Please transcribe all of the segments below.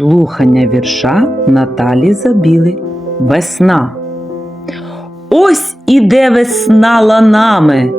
Слухання вірша Наталі Забіли. Весна. Ось іде весна ланами,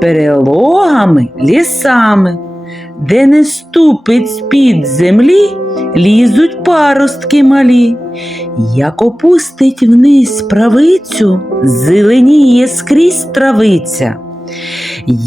перелогами лісами, де не ступить з-під землі, лізуть паростки малі. Як опустить вниз правицю, зеленіє скрізь травиця.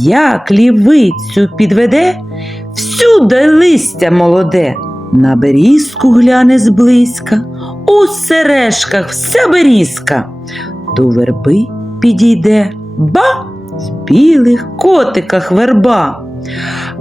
Як лівицю підведе, всюди листя молоде, на берізку гляне зблизька, у сережках вся берізка, до верби підійде, ба в білих котиках верба.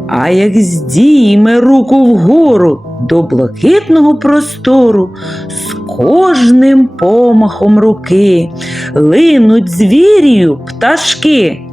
А як здійме руку вгору до блакитного простору, з кожним помахом руки линуть звірію пташки.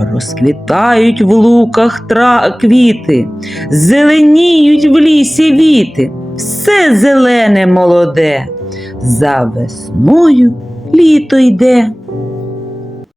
Розквітають в луках тра квіти, зеленіють в лісі віти, все зелене молоде, за весною літо йде.